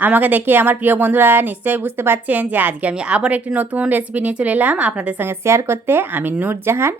আমাকে দেখে আমার প্রিয় বন্ধুরা নিশ্চয়ই বুঝতে পারছেন যে আজকে আমি আবার একটি নতুন রেসিপি নিয়ে চলে এলাম আপনাদের সঙ্গে শেয়ার করতে। আমি নূরজাহান।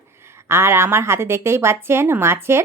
আর আমার হাতে দেখতেই পাচ্ছেন মাছের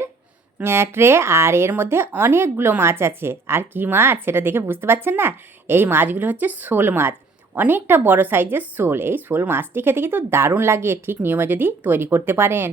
ট্রে আর এর মধ্যে অনেকগুলো মাছ আছে। আর কি মাছ সেটা দেখে বুঝতে পারছেন না? এই মাছগুলো হচ্ছে শোল মাছ। অনেকটা বড় সাইজের শোল। এই শোল মাছটি খেতে কিন্তু দারুণ লাগে। ঠিক নিয়মে যদি তৈরি করতে পারেন।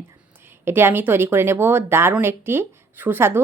এটি আমি তৈরি করে নেব দারুণ একটি সুস্বাদু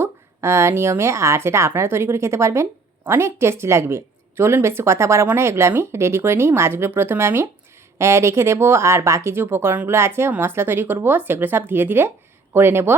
নিয়মে। আর সেটা আপনারা তৈরি করে খেতে পারবেন। অনেক টেস্টি লাগবে। চলুন বেশি কথা বাড়াবো না, এগুলো আমি রেডি করে নিই। মাছগুলো প্রথমে আমি রেখে দেবো। আর বাকি যে উপকরণগুলো আছে, মশলা তৈরি করব, সেগুলো সব ধীরে ধীরে করে নেব।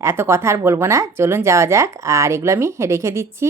এত কথা আর বলব না। চলুন যাওয়া যাক। আর এগুলো আমি রেখে দিচ্ছি।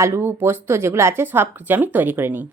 আলু, পোস্ত যেগুলো আছে, সব কিছু আমি তৈরি করে নিই।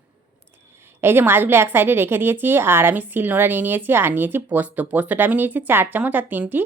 এই যে মাছগুলো এক সাইডে রেখে দিয়েছি। আর আমি শিলনোড়া নিয়ে নিয়েছি। আর নিয়েছি পোস্ত। পোস্তটা আমি নিয়েছি চার চামচ আর তিনটি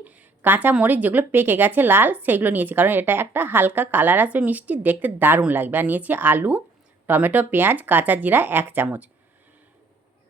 কাঁচা মরিচ যেগুলো পেকে গেছে লাল, সেগুলো নিয়েছি। কারণ এটা একটা হালকা কালার আসবে মিষ্টি, দেখতে দারুণ লাগবে। আর নিয়েছি আলু, টমেটো, পেঁয়াজ, কাঁচা জিরা, এক চামচ।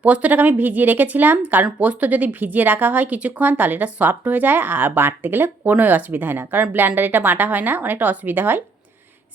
পোস্তটাকে আমি ভিজিয়ে রেখেছিলাম। কারণ পোস্ত যদি ভিজিয়ে রাখা হয় কিছুক্ষণ, তাহলে এটা সফট হয়ে যায় আর বাঁটতে গেলে কোনোই অসুবিধা হয় না। কারণ ব্ল্যান্ডার এটা বাটা হয় না, অনেকটা অসুবিধা হয়।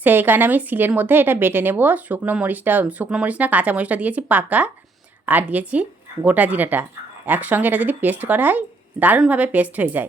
সেই কারণে আমি শিলের মধ্যে এটা বেটে নেব। শুকনো মরিচটা, শুকনো মরিচ না, কাঁচা মরিচটা দিয়েছি পাকা। আর দিয়েছি গোটা জিরাটা। একসঙ্গে এটা যদি পেস্ট করা হয়, দারুণভাবে পেস্ট হয়ে যায়।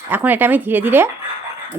এখন এটা আমি ধীরে ধীরে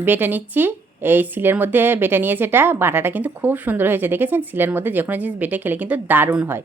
বেটে নিচ্ছি। এই শিলের মধ্যে বেটে নিয়েছে এটা। বাটাটা কিন্তু খুব সুন্দর হয়েছে, দেখেছেন? শিলের মধ্যে যে কোনো জিনিস বেটে খেলে কিন্তু দারুণ হয়।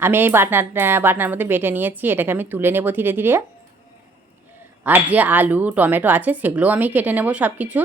আমি এই বাটনার বাটনার মধ্যে বেটে নিয়েছি। এটাকে আমি তুলে নেব ধীরে ধীরে। আর যে আলু, টমেটো আছে, সেগুলোও আমি কেটে নেব সব কিছু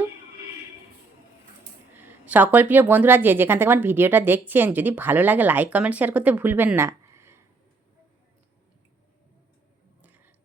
সকল প্রিয় বন্ধুরা, যে যেখান থেকে আমার ভিডিওটা দেখছেন, যদি ভালো লাগে, লাইক, কমেন্ট, শেয়ার করতে ভুলবেন না।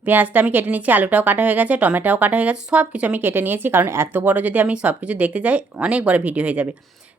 পেঁয়াজটা আমি কেটে নিচ্ছি, আলুটাও কাটা হয়ে গেছে, টমেটোও কাটা হয়ে গেছে সব কিছু আমি কেটে নিয়েছি, কারণ এত বড় যদি আমি সব কিছু দেখতে যাই, অনেক বড় ভিডিও হয়ে যাবে।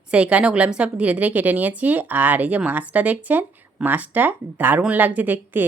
সেই কারণে ওগুলো আমি সব ধীরে ধীরে কেটে নিয়েছি, আর এই যে মাছটা দেখছেন, মাছটা দারুণ লাগছে দেখতে।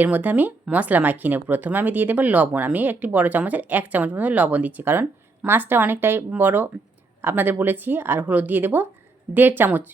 এর মধ্যে আমি মশলা মাখিয়ে নেব। প্রথমে আমি দিয়ে দেবো লবণ, আমি একটি বড় চামচের এক চামচ মতো লবণ দিচ্ছি, কারণ মাছটা অনেকটাই বড়, আপনাদের বলেছি, আর হলুদ দিয়ে দেবো দেড় চামচ।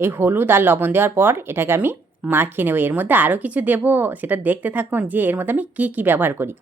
এই হলুদ আর লবণ দেওয়ার পর এটাকে আমি মাখিয়ে নেব, এর মধ্যে আরও কিছু দেব, সেটা দেখতে থাকুন যে এর মধ্যে আমি কি কি ব্যবহার করি।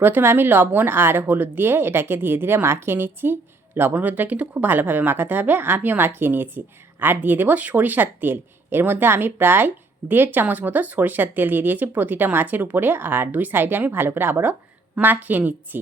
প্রথমে আমি লবণ আর হলুদ দিয়ে এটাকে ধীরে ধীরে মাখিয়ে নিচ্ছি। লবণ হলুদটা কিন্তু খুব ভালোভাবে মাখাতে হবে, আমিও মাখিয়ে নিয়েছি। আর দিয়ে দেবো সরিষার তেল, এর মধ্যে আমি প্রায় দেড় চামচ মতো সরিষার তেল দিয়ে দিয়েছি প্রতিটা মাছের উপরে, আর দুই সাইডে আমি ভালো করে আবারও মাখিয়ে নিচ্ছি।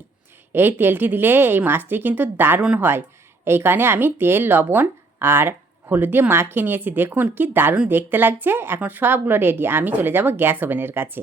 এই তেলটি দিলে এই মাছটি কিন্তু দারুণ হয়। এই কারণে আমি তেল, লবণ আর হলুদ দিয়ে মাখিয়ে নিয়েছি। দেখুন কি দারুণ দেখতে লাগছে। এখন সবগুলো রেডি আমি চলে যাব গ্যাস ওভেনের কাছে।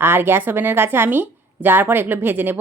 আর গ্যাস ওভেনের কাছে আমি যাওয়ার পর এগুলো ভেজে নেব।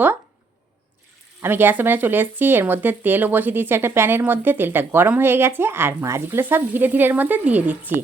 আমি গ্যাস ওভেনে চলে এসেছি। এর মধ্যে তেলও বসিয়ে দিয়েছি একটা প্যানের মধ্যে। তেলটা গরম হয়ে গেছে আর মাছগুলো সব ধীরে ধীরে এর মধ্যে দিয়ে দিচ্ছি।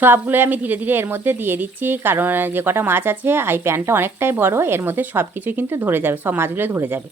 সবগুলোই আমি ধীরে ধীরে এর মধ্যে দিয়ে দিচ্ছি। কারণ যে কটা মাছ আছে এই প্যানটা অনেকটাই বড়, এর মধ্যে সব কিছু কিন্তু ধরে যাবে। সব মাছগুলো ধরে যাবে।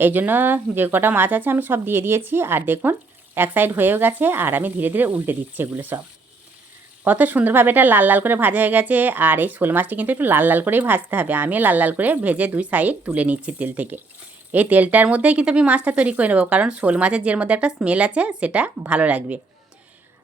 এই জন্য যে কটা মাছ আছে, আমি সব দিয়ে দিয়েছি। আর দেখুন এক সাইড হয়েও গেছে আর আমি ধীরে ধীরে উল্টে দিচ্ছি এগুলো সব। কত সুন্দরভাবে এটা লাল লাল করে ভাজা হয়ে গেছে আর এই শোল মাছটি কিন্তু একটু লাল লাল করেই ভাজতে হবে। আমি লাল লাল করে ভেজে দুই সাইড তুলে নিচ্ছি তেল থেকে। এই তেলটার মধ্যেই কিন্তু আমি মাছটা তৈরি করে নেব কারণ শোল মাছের যে মধ্যে একটা স্মেল আছে সেটা ভালো লাগবে।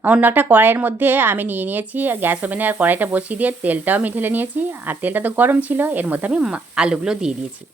অন্য একটা কড়াইয়ের মধ্যে আমি নিয়ে নিয়েছি গ্যাস ওভেনে আর কড়াইটা বসিয়ে দিয়ে তেলটাও আমি ঢেলে নিয়েছি আর তেলটা তো গরম ছিল, এর মধ্যে আমি আলুগুলো দিয়ে দিয়েছি।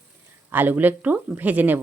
আলুগুলো একটু ভেজে নেব।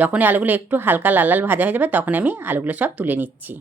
যখনই আলুগুলো একটু হালকা লাল লাল ভাজা হয়ে যাবে তখন আমি আলুগুলো সব তুলে নিচ্ছি।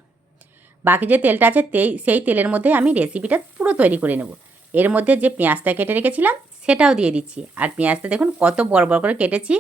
বাকি যে তেলটা আছে সেই তেলের মধ্যে আমি রেসিপিটা পুরো তৈরি করে নেব। এর মধ্যে যে পেঁয়াজটা কেটে রেখেছিলাম, সেটাও দিয়ে দিচ্ছি। আর পেঁয়াজটা দেখুন, কত বড় বড় করে কেটেছি।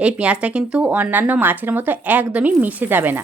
এই পেঁয়াজটা কিন্তু অন্যান্য মাছের মতো একদমই মিশে যাবে না।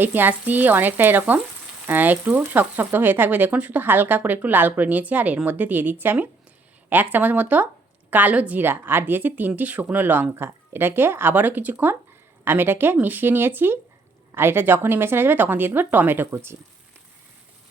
এই পেঁয়াজটি অনেকটা এরকম একটু শক্ত শক্ত হয়ে থাকবে। দেখুন, শুধু হালকা করে একটু লাল করে নিয়েছি। আর এর মধ্যে দিয়ে দিচ্ছি আমি এক চামচ মতো কালো জিরা। আর দিয়েছি তিনটি শুকনো লঙ্কা। এটাকে আবারও কিছুক্ষণ আমি এটাকে মিশিয়ে নিয়েছি। আর এটা যখনই মেশানো যাবে তখন দিয়ে দেবো টমেটো কুচি।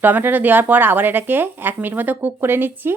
টমেটোটা দেওয়ার পর আবার এটাকে এক মিনিট মতো কুক করে নিচ্ছি।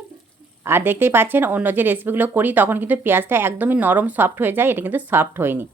আর দেখতেই পাচ্ছেন, অন্য যে রেসিপিগুলো করি, তখন কিন্তু পেঁয়াজটা একদমই নরম সফট হয়ে যায়, এটা কিন্তু সফট হয়নি।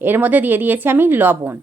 এর মধ্যে দিয়ে দিয়েছি আমি লবণ।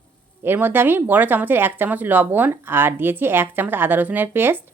এর মধ্যে আমি বড় চামচের এক চামচ লবণ আর দিয়েছি এক চামচ আদা রসুনের পেস্ট,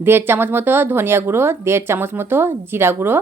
দেড় চামচ মতো ধনিয়া গুঁড়ো, দেড় চামচ মতো জিরা গুঁড়ো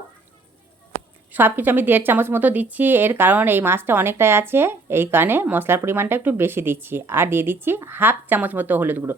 সব কিছু আমি দেড় চামচ মতো দিচ্ছি। এর কারণ এই মাছটা অনেকটাই আছে, এই কারণে মশলার পরিমাণটা একটু বেশি দিচ্ছি। আর দিয়ে দিচ্ছি হাফ চামচ মতো হলুদ গুঁড়ো।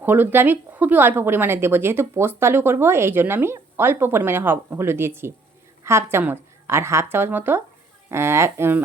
হলুদটা আমি খুবই অল্প পরিমাণে দেবো, যেহেতু পোস্ত আলু করব, এই জন্য আমি অল্প পরিমাণে হলুদ দিয়েছি। হাফ চামচ। আর হাফ চামচ মতো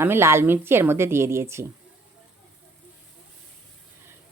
আমি লাল মির্চি এর মধ্যে দিয়ে দিয়েছি।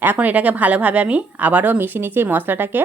এখন এটাকে ভালোভাবে আমি আবারও মিশিয়ে নিচ্ছি এই মশলাটাকে।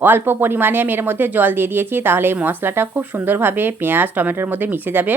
অল্প পরিমাণে আমি এর মধ্যে জল দিয়ে দিয়েছি, তাহলে এই মশলাটা খুব সুন্দরভাবে পেঁয়াজ, টমেটোর মধ্যে মিশে যাবে।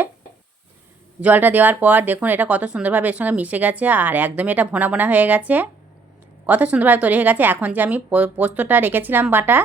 জলটা দেওয়ার পর দেখুন এটা কত সুন্দরভাবে এর সঙ্গে মিশে গেছে, আর একদমই এটা ভোনা ভোনা হয়ে গেছে। কত সুন্দরভাবে তৈরি হয়ে গেছে। এখন যে আমি পোস্তটা রেখেছিলাম বাটা,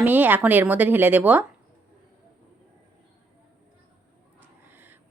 আমি এখন এর মধ্যে ঢেলে দেব।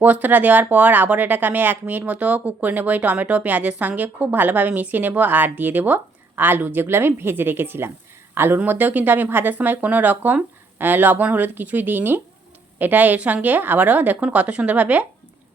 পোস্তটা দেওয়ার পর আবার এটাকে আমি এক মিনিট মতো কুক করে নেব, এই টমেটো, পেঁয়াজের সঙ্গে খুব ভালোভাবে মিশিয়ে নেব আর দিয়ে দেব আলু, যেগুলো আমি ভেজে রেখেছিলাম। আলুর মধ্যেও কিন্তু আমি ভাজার সময় কোনো রকম লবণ, হলুদ কিছুই দিইনি। এটা এর সঙ্গে আবারও দেখুন কত সুন্দরভাবে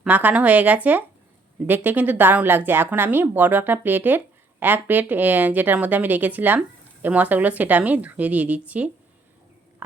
মাখানো হয়ে গেছে। দেখতে কিন্তু দারুণ লাগছে। এখন আমি বড় একটা প্লেটের, এক প্লেট যেটার মধ্যে আমি রেখেছিলাম, এই মশলাগুলো সেটা আমি ধুয়ে দিয়ে দিচ্ছি।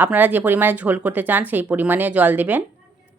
আপনারা যে পরিমাণে ঝোল করতে চান সেই পরিমাণে জল দেবেন।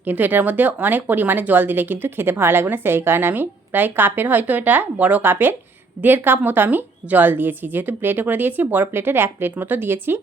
কিন্তু এটার মধ্যে অনেক পরিমাণে জল দিলে কিন্তু খেতে ভালো লাগবে না। সেই কারণে আমি প্রায় কাপের হয়তো এটা বড় কাপের দেড় কাপ মতো আমি জল দিয়েছি। যেহেতু প্লেটে করে দিয়েছি, বড় প্লেটের এক প্লেট মতো দিয়েছি।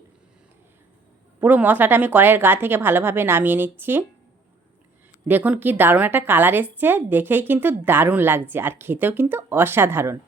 পুরো মশলাটা আমি কড়াইয়ের গা থেকে ভালোভাবে নামিয়ে নিচ্ছি। দেখুন কি দারুণ একটা কালার এসছে। দেখেই কিন্তু দারুণ লাগছে আর খেতেও কিন্তু অসাধারণ।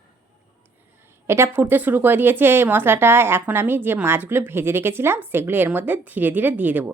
এটা ফুটতে শুরু করে দিয়েছে এই মশলাটা। এখন আমি যে মাছগুলো ভেজে রেখেছিলাম, সেগুলো এর মধ্যে ধীরে ধীরে দিয়ে দেবো।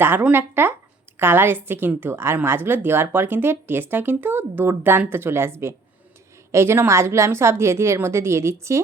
দারুণ একটা কালার এসছে কিন্তু। আর মাছগুলো দেওয়ার পর কিন্তু এর টেস্টটাও কিন্তু দুর্দান্ত চলে আসবে। এই জন্য মাছগুলো আমি সব ধীরে ধীরে এর মধ্যে দিয়ে দিচ্ছি।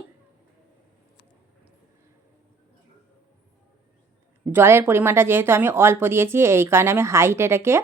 জলের পরিমাণটা যেহেতু আমি অল্প দিয়েছি, এই কারণে আমি হাই হিটে এটাকে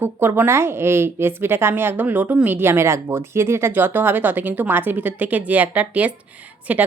কুক করব না। এই রেসিপিটাকে আমি একদম লো টু মিডিয়ামে রাখব। ধীরে ধীরে এটা যত হবে তত কিন্তু মাছের ভিতর থেকে যে একটা টেস্ট সেটা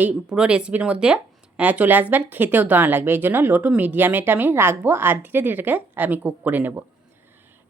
এই পুরো রেসিপির মধ্যে চলে আসবে আর খেতেও দাঁড়া লাগবে। এই জন্য লো টু মিডিয়ামে এটা আমি রাখব আর ধীরে ধীরে এটাকে আমি কুক করে নেব।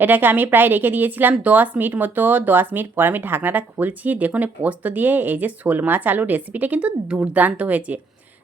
এটাকে আমি প্রায় রেখে দিয়েছিলাম দশ মিনিট মতো, দশ মিনিট পর আমি ঢাকনাটা খুলছি। দেখুন পোস্ত দিয়ে এই যে শোল মাছ আলুর রেসিপিটা কিন্তু দুর্দান্ত হয়েছে।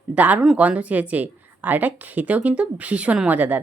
দারুণ গন্ধ ছেড়েছে। আর এটা খেতেও কিন্তু ভীষণ মজাদার।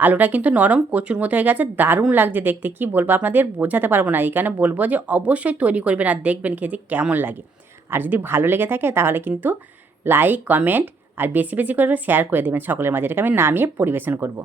আলুটা কিন্তু নরম কচুর মতো হয়ে গেছে, দারুণ লাগছে দেখতে। কি বলব আপনাদের? বোঝাতে পারব না। এখানে বলব যে অবশ্যই তৈরি করবেন আর দেখবেন যে কেমন লাগে। আর যদি ভালো লেগে থাকে তাহলে কিন্তু লাইক কমেন্ট আর বেশি বেশি করে শেয়ার করে দেবেন সকলের মাঝে। এটাকে আমি নামিয়ে পরিবেশন করব।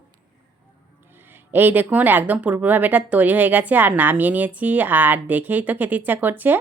এই দেখুন, একদম পুরোপুরিভাবে এটা তৈরি হয়ে গেছে আর নামিয়ে নিয়েছি আর দেখেই তো খেতে ইচ্ছা করছে।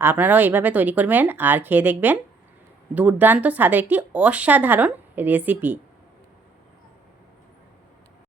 আপনারাও এইভাবে তৈরি করবেন আর খেয়ে দেখবেন। দুর্দান্ত স্বাদের একটি অসাধারণ রেসিপি